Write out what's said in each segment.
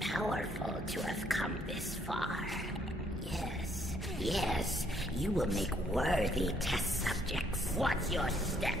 powerful to have come this far. Yes, yes, you will make worthy test subjects. What's your step?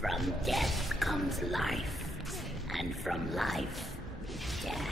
From death comes life, and from life, death.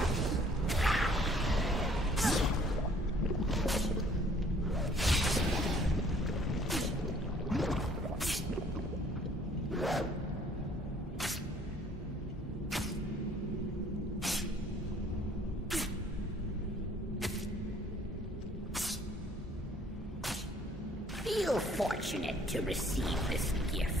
Feel fortunate to receive this gift.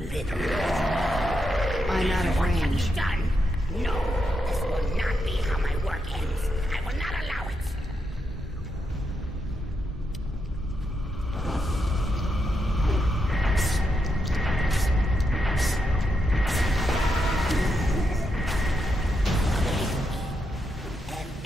little. I'm out of range. Done. No, this will not be how my work ends. I will not allow it.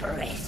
Empress.